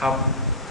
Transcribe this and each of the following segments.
ครับ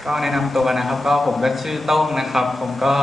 ก็แนะนำตัวนะครับ ก็ผมก็ชื่อต้งนะครับ ผมก็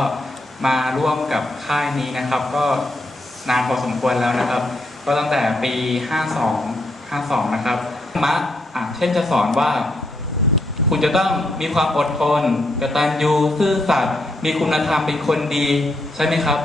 มาร่วมกับค่ายนี้นะครับ ก็นานพอสมควรแล้วนะครับ ก็ตั้งแต่ปี 52 52 นะครับมะอะเช่นจะสอนว่า คุณจะต้องมีความอดทนกตัญญูซื่อสัตย์มีคุณธรรมเป็นคนดีใช่ไหมครับ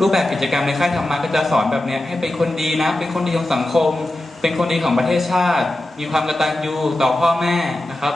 รูปแบบกิจกรรมในค่ายธรรมะก็จะสอนแบบนี้ให้เป็นคนดีนะ เป็นคนดีของสังคม เป็นคนดีของประเทศชาติ มีความกตัญญูต่อพ่อแม่นะครับ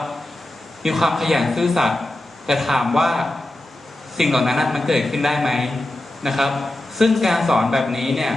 มีความขยันซื่อสัตย์แต่ถามว่าสิ่งเหล่านั้นมันเกิดขึ้นได้ไหมนะครับ ซึ่งการสอนแบบนี้เนี่ย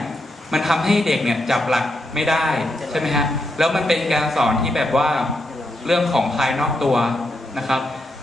มันทำให้เด็กเนี่ยจับหลักไม่ได้ใช่ไหมฮะแล้วมันเป็นการสอนที่แบบว่าเรื่องของภายนอกตัวนะครับ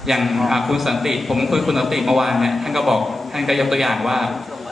อย่างคุณสันติผมคุยคุณสันติเมื่อวานเนี่ยท่านก็บอกท่านก็ยกตัวอย่างว่า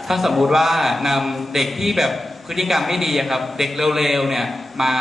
ถ้าสมมุติว่านำเด็กที่แบบพฤติกรรมไม่ดีครับ เด็กเร็วๆเนี่ยมา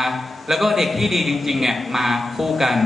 แล้วก็เด็กที่ดีจริง ๆ เนี่ยมาคู่กัน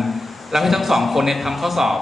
แล้วให้ทั้งสองคนเนี่ยทำข้อสอบ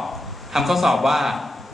ทำข้อสอบว่า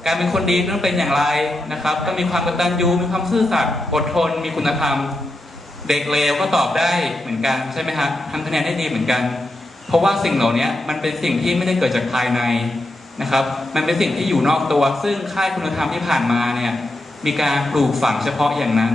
การเป็นคนดีต้องเป็นอย่างไรนะครับ ต้องมีความกตัญญูมีความซื่อสัตย์อดทน มีคุณธรรม เด็กเลวก็ตอบได้เหมือนกันใช่ไหมฮะทำคะแนนได้ดีเหมือนกัน เพราะว่าสิ่งเหล่านี้มันเป็นสิ่งที่ไม่ได้เกิดจากภายในนะครับ มันเป็นสิ่งที่อยู่นอกตัว ซึ่งค่ายคุณธรรมที่ผ่านมาเนี่ยมีการปลูกฝังเฉพาะอย่างนั้น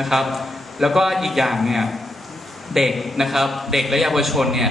นะครับ แล้วก็อีกอย่างเนี่ยเด็กนะครับ เด็กและเยาวชนเนี่ย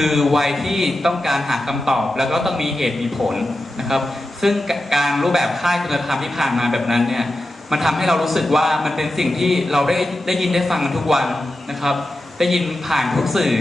คือวัยที่ต้องการหาคำตอบ แล้วก็ต้องมีเหตุมีผลนะครับ ซึ่งการรูปแบบค่ายคุณธรรมที่ผ่านมาแบบนั้นเนี่ยมันทำให้เรารู้สึกว่ามันเป็นสิ่งที่เราได้ได้ยินได้ฟังกันทุกวันนะครับ ได้ยินผ่านทุกสื่อ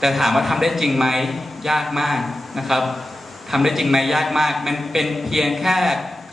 แต่ถามว่าทำได้จริงไหมยากมากนะครับทำได้จริงไหมยากมาก มันเป็นเพียงแค่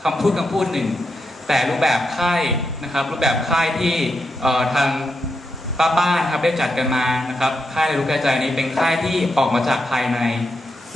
คำพูดคำพูดหนึ่ง แต่รูปแบบค่ายนะครับ รูปแบบค่ายที่ทาง ป้าป้านะครับได้จัดกันมานะครับค่ายรู้กระจายนี้เป็นค่ายที่ออกมาจากภายใน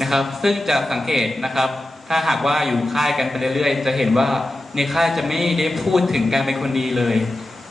นะครับ ซึ่งจะสังเกตนะครับ ถ้าหากว่าอยู่ค่ายกันไปเรื่อยๆ จะเห็นว่าในค่ายจะไม่ได้พูดถึงการเป็นคนดีเลย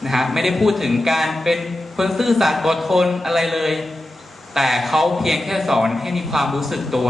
นะฮะไม่ได้พูดถึงการเป็นคนซื่อสัตย์อดทนอะไรเลย แต่เขาเพียงแค่สอนให้มีความรู้สึกตัว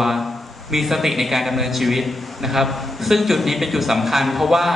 มีสติในการดำเนินชีวิตนะครับ ซึ่งจุดนี้เป็นจุดสำคัญ เพราะว่า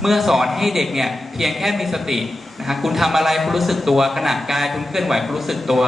เมื่อสอนให้เด็กเนี่ยเพียงแค่มีสติ นะฮะคุณทำอะไรคุณรู้สึกตัวขณะกายคุณเคลื่อนไหวคุณรู้สึกตัว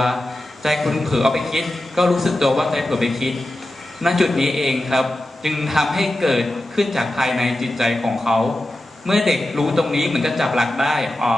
ใจคุณเผลอเอาไปคิด ก็รู้สึกตัวว่าใจเผลอไปคิดณจุดนี้เองครับ จึงทำให้เกิดขึ้นจากภายในจิตใจของเขา เมื่อเด็กรู้ตรงนี้เหมือนกับจับหลักได้อ๋อ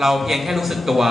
เราเพียงแค่รู้สึกตัว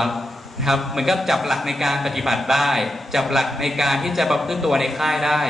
นะครับเหมือนกับจับหลักในการปฏิบัติได้ จับหลักในการที่จะประพฤติตัวในค่ายได้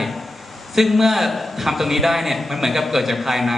ซึ่งเมื่อทำตรงนี้ได้เนี่ยมันเหมือนกับเกิดจากภายใน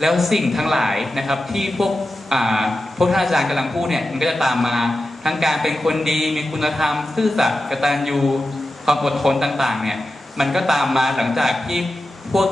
แล้วสิ่งทั้งหลายนะครับที่พวก พวกท่านอาจารย์กำลังพูดเนี่ยมันก็จะตามมาทั้งการเป็นคนดีมีคุณธรรม ซื่อสัตย์กตัญญูความอดทนต่างๆเนี่ยมันก็ตามมาหลังจากที่พวก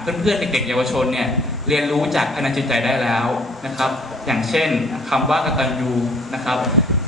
เพื่อนๆเด็กๆเยาวชนเนี่ยเรียนรู้จากภายในจิตใจได้แล้วนะครับ อย่างเช่นคำว่ากตัญญูนะครับ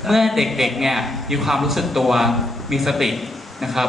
เมื่อเด็กๆเนี่ยมีความรู้สึกตัวมีสตินะครับ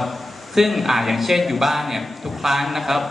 ซึ่งอ่าอย่างเช่นอยู่บ้านเนี่ยทุกครั้งนะครับ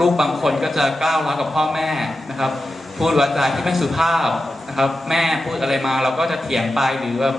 ลูกบางคนก็จะก้าวร้าวกับพ่อแม่นะครับ พูดวาจาที่ไม่สุภาพนะครับ แม่พูดอะไรมาเราก็จะเถียงไปหรือว่า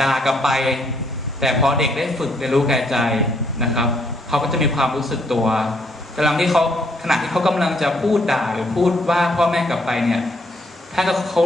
ด่ากลับไป แต่พอเด็กได้ฝึกเรียนรู้แก่ใจนะครับเขาก็จะมีความรู้สึกตัวกำลังที่เขาขณะที่เขากำลังจะพูดด่าหรือพูดว่าพ่อแม่กลับไปเนี่ย ถ้าเขา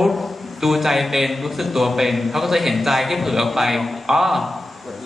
ดูใจเป็นรู้สึกตัวเป็นเขาก็จะเห็นใจที่เผลอออกไปอ๋อ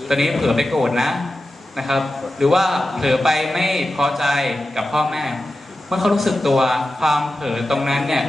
ตอนนี้เผลอไปโกรธนะ นะครับ หรือว่าเผลอไปไม่พอใจกับพ่อแม่ เมื่อเขารู้สึกตัวความเผลอตรงนั้นเนี่ย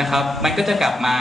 นะครับ มันก็จะกลับมา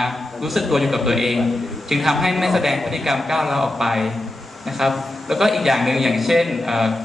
รู้สึกตัวอยู่กับตัวเอง จึงทำให้ไม่แสดงพฤติกรรมก้าวร้าวออกไปนะครับ แล้วก็อีกอย่างหนึ่งอย่างเช่น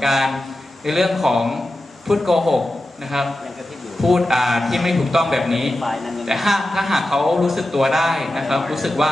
การในเรื่องของพูดโกหกนะครับพูดที่ไม่ถูกต้องแบบนี้ แต่ถ้าถ้าหากเขารู้สึกตัวได้นะครับ รู้สึกว่า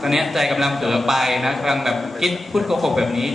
ตอนนี้ใจกำลังเผลอไปนะกำลังแบบคิดพูดโกหกแบบนี้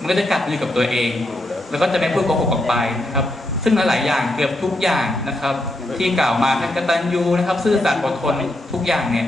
มันก็จะกลับอยู่กับตัวเอง แล้วก็จะไม่พูดโกหกออกไปนะครับ ซึ่งหลายอย่างเกือบทุกอย่างนะครับ ที่กล่าวมาทั้งกตัญญูนะครับ ซื่อสัตย์อดทนทุกอย่างเนี่ย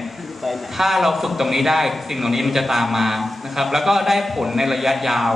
ถ้าเราฝึกตรงนี้ได้สิ่งเหล่านี้มันจะตามมานะครับ แล้วก็ได้ผลในระยะยาว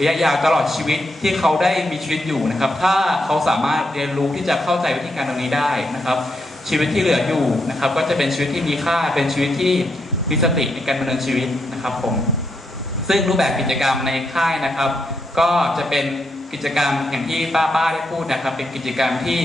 ระยะยาวตลอดชีวิตที่เขาได้มีชีวิตอยู่นะครับ ถ้าเขาสามารถเรียนรู้ที่จะเข้าใจวิธีการตรงนี้ได้นะครับ ชีวิตที่เหลืออยู่นะครับ ก็จะเป็นชีวิตที่มีค่าเป็นชีวิตที่มีสติในการดำเนินชีวิตนะครับผม ซึ่งรูปแบบกิจกรรมในค่ายนะครับ ก็จะเป็นกิจกรรมอย่างที่ป้าป้าได้พูดนะครับ เป็นกิจกรรมที่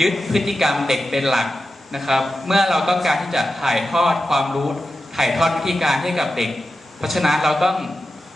ยึดพฤติกรรมเด็กเป็นหลักนะครับ เมื่อเราต้องการที่จะถ่ายทอดความรู้ ถ่ายทอดวิธีการให้กับเด็ก เพราะฉะนั้นเราต้อง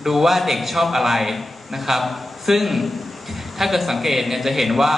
ดูว่าเด็กชอบอะไรนะครับ ซึ่งถ้าเกิดสังเกตเนี่ยจะเห็นว่า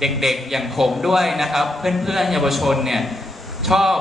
เเด็กๆอย่างผมด้วยนะครับ เพื่อนๆเยาวชนเนี่ยชอบ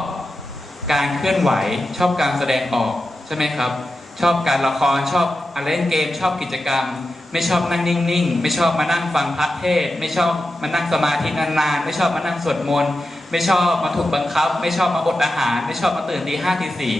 การเคลื่อนไหวชอบการแสดงออกใช่ไหมครับ ชอบการละครชอบอะไรเล่นเกม ชอบกิจกรรม ไม่ชอบนั่งนิ่งๆ ไม่ชอบมานั่งฟังพระเทศ ไม่ชอบมานั่งสมาธินานๆ ไม่ชอบมานั่งสวดมนต์ไม่ชอบมาถูกบังคับ ไม่ชอบมาอดอาหาร ไม่ชอบมาตื่นตีห้าตีสี่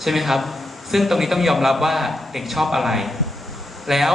ใช่ไหมครับ ซึ่งตรงนี้ต้องยอมรับว่าเด็กชอบอะไร แล้ว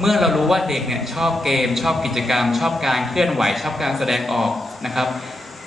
เมื่อเรารู้ว่าเด็กเนี่ยชอบเกม ชอบกิจกรรม ชอบการเคลื่อนไหว ชอบการแสดงออกนะครับ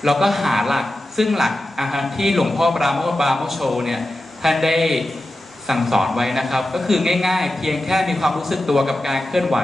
เราก็หาหลักซึ่งหลักอาหารที่หลวงพ่อปราโมทปราโมโชเนี่ยท่านได้ สั่งสอนไว้นะครับ ก็คือง่าย ๆ เพียงแค่มีความรู้สึกตัวกับการเคลื่อนไหว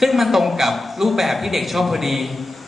ซึ่งมันตรงกับรูปแบบที่เด็กชอบพอดี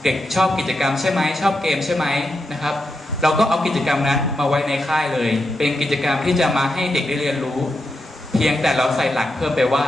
เด็กชอบกิจกรรมใช่ไหมชอบเกมใช่ไหมนะครับ เราก็เอากิจกรรมนั้นมาไว้ในค่ายเลย เป็นกิจกรรมที่จะมาให้เด็กได้เรียนรู้ เพียงแต่เราใส่หลักเพิ่มไปว่า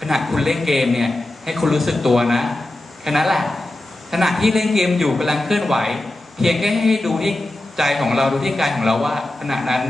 ขณะคุณเล่นเกมเนี่ยให้คุณรู้สึกตัวนะแค่นั้นแหละขณะที่เล่นเกมอยู่กำลังเคลื่อนไหว เพียงแค่ให้ดูที่ใจของเราดูที่กายของเราว่าขณะนั้น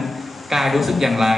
กายรู้สึกอย่างไร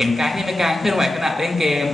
เห็นกายที่มีการเคลื่อนไหวขณะเล่นเกม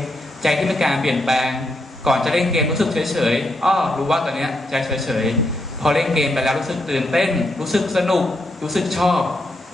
ใจที่มีการเปลี่ยนแปลง ก่อนจะเล่นเกมรู้สึกเฉยๆอ้อรู้ว่าตอนเนี้ยใจเฉยๆพอเล่นเกมไปแล้วรู้สึกตื่นเต้น รู้สึกสนุก รู้สึกชอบ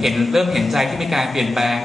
เห็นเริ่มเห็นใจที่มีการเปลี่ยนแปลง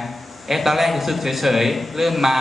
เอ๊ะตอนแรกรู้สึกเฉยๆเริ่มมา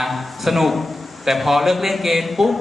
สนุก แต่พอเลิกเล่นเกมปุ๊บ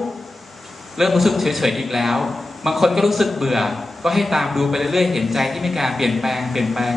เริ่มรู้สึกเฉยๆอีกแล้ว บางคนก็รู้สึกเบื่อ ก็ให้ตามดูไปเรื่อยๆ เห็นใจที่มีการเปลี่ยนแปลง เปลี่ยนแปลง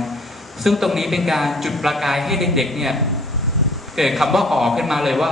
ซึ่งตรงนี้เป็นการจุดประกายให้เด็กๆ เนี่ย เกิดคำว่าอ๋อขึ้นมาเลยว่า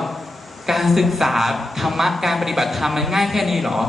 การศึกษาธรรมะการปฏิบัติธรรมมันง่ายแค่นี้หรอ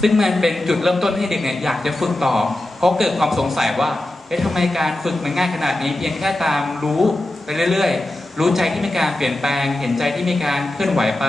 ซึ่งมันเป็นจุดเริ่มต้นให้เด็กเนี่ยอยากจะฝึกต่อ เพราะเกิดความสงสัยว่าเอ๊ะทำไมการฝึกมันง่ายขนาดนี้ เพียงแค่ตามรู้ไปเรื่อย ๆ รู้ใจที่มีการเปลี่ยนแปลง เห็นใจที่มีการเคลื่อนไหวไป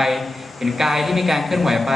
เห็นกายที่มีการเคลื่อนไหวไป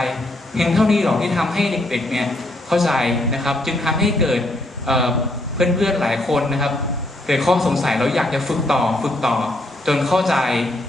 เพียงเท่านี้หรอที่ทำให้เด็กๆเนี่ยเข้าใจนะครับ จึงทำให้เกิดเเพื่อนๆหลายคนนะครับ เกิดข้อสงสัยแล้วอยากจะฝึกต่อฝึกต่อ จนเข้าใจ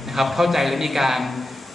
นะครับเข้าใจและมีการ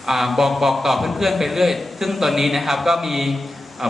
อบอกบอกต่อเพื่อนๆไปเรื่อย ซึ่งตอนนี้นะครับก็มี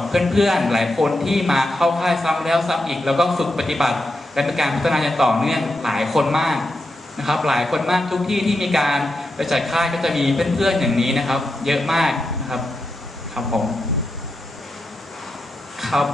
เพื่อนๆหลายคนที่มาเข้าค่ายซ้ำแล้วซ้ำอีก แล้วก็ฝึกปฏิบัติ และเป็นการพัฒนาอย่างต่อเนื่องหลายคนมากนะครับ หลายคนมากทุกที่ที่มีการไปจัดค่ายก็จะมีเพื่อนๆอย่างนี้นะครับ เยอะมากนะครับครับผมครับ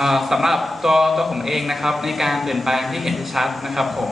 อ่าสำหรับตัวตัวผมเองนะครับ ในการเปลี่ยนแปลงที่เห็นชัดนะครับผม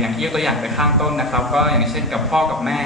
อย่างที่ยกตัวอย่างไปข้างต้นนะครับ ก็อย่างเช่นกับพ่อกับแม่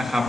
นะครับ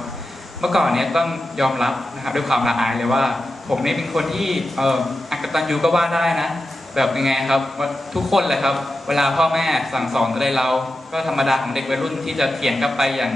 เมื่อก่อนเนี้ยต้องยอมรับนะครับด้วยความละอายเลยว่า ผมเนี่ยเป็นคนที่เอ่ออักตันยูก็ว่าได้นะ แบบยังไงครับว่าทุกคนเลยครับ เวลาพ่อแม่สั่งสอนอะไรเรา ก็ธรรมดาของเด็กวัยรุ่นที่จะเถียงกลับไปอย่าง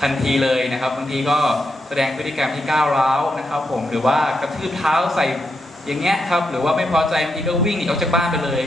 ทันทีเลยนะครับบางทีก็แสดงพฤติกรรมที่ก้าวร้าวนะครับ ผมหรือว่ากระทืบเท้าใส่อย่างเงี้ยครับ หรือว่าไม่พอใจบางทีก็วิ่งหนีออกจากบ้านไปเลย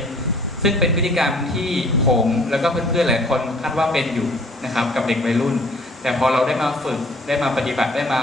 ซึ่งเป็นพฤติกรรมที่ผมแล้วก็เพื่อนๆหลายคนคาดว่าเป็นอยู่นะครับกับเด็กวัยรุ่น แต่พอเราได้มาฝึกได้มาปฏิบัติได้มา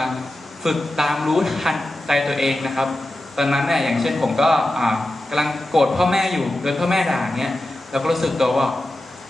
ฝึกตามรู้ทันใจตัวเองนะครับ ตอนนั้นเนี่ยอย่างเช่นผมก็อ่ากำลังโกรธพ่อแม่อยู่โดนพ่อแม่ด่าเนี้ยเราก็รู้สึกตัวว่า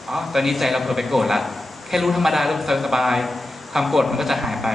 อ๋อตอนนี้ใจเราเผลอไปโกรธละแค่รู้ธรรมดารู้สบายความโกรธมันก็จะหายไป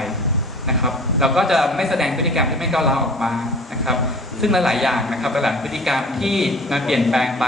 นะครับ เราก็จะไม่แสดงพฤติกรรมที่ไม่ก้าวร้าวออกมานะครับ ซึ่งหลายๆอย่างนะครับหลายพฤติกรรมที่มันเปลี่ยนแปลงไป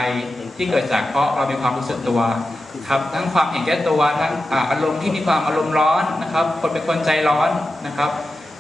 ที่เกิดจากเพราะเรามีความรู้สึกตัวครับทั้งความเห็นแก่ตัวทั้งอารมณ์ที่มีความอารมณ์ร้อนนะครับ คนเป็นคนใจร้อนนะครับ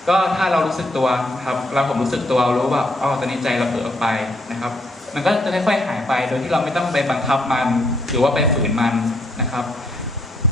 ก็ถ้าเรารู้สึกตัวครับ เราผมรู้สึกตัวรู้ว่าอ๋อตอนนี้ใจเราเผลอออกไปนะครับ มันก็จะค่อยๆหายไปโดยที่เราไม่ต้องไปบังคับมันหรือว่าไปฝืนมันนะครับ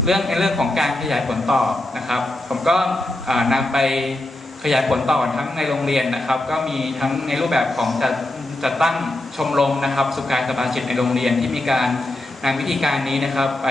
เรื่องในเรื่องของการขยายผลต่อนะครับ ผมก็อ่านำไปขยายผลต่อทั้งในโรงเรียนนะครับ ก็มีทั้งในรูปแบบของจัด จัดตั้งชมรมนะครับสุขกายสบายจิตในโรงเรียนที่มีการนำวิธีการนี้นะครับ ไป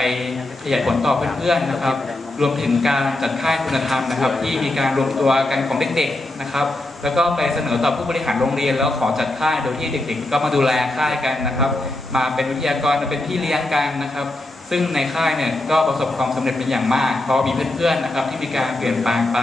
ขยายผลต่อเพื่อนๆนะครับ รวมถึงการจัดค่ายคุณธรรมนะครับ ที่มีการรวมตัวกันของเด็กๆนะครับ แล้วก็ไปเสนอต่อผู้บริหารโรงเรียน แล้วขอจัดค่ายโดยที่เด็ก ๆ ก็มาดูแลค่ายกันนะครับ มาเป็นวิทยากรมาเป็นพี่เลี้ยงกันนะครับซึ่งในค่ายเนี่ยก็ประสบความสำเร็จเป็นอย่างมาก เพราะมีเพื่อนๆนะครับที่มีการเปลี่ยนแปลงไป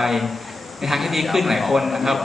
ในทางที่ดีขึ้นหลายคนนะครับ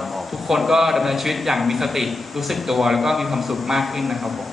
คนก็ดำเนินชีวิตอย่างมีสติรู้สึกตัว แล้วก็มีความสุขมากขึ้นนะครับผม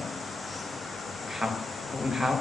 ครับขอบคุณครับ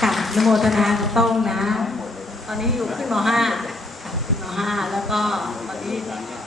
ค่ะนโมทนาต้องนะ ตอนนี้อยู่ขึ้นม .5 ค่ะขึ้นม .5 แล้วก็ตอนนี้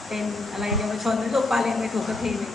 เป็นอะไรเยาวชนลูกปลาเรียนไม่ถูกสักทีนึง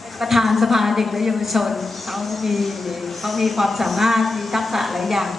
เป็นประธานสภาเด็กและเยาวชนเขามีเขามีความสามารถมีทักษะหลายอย่าง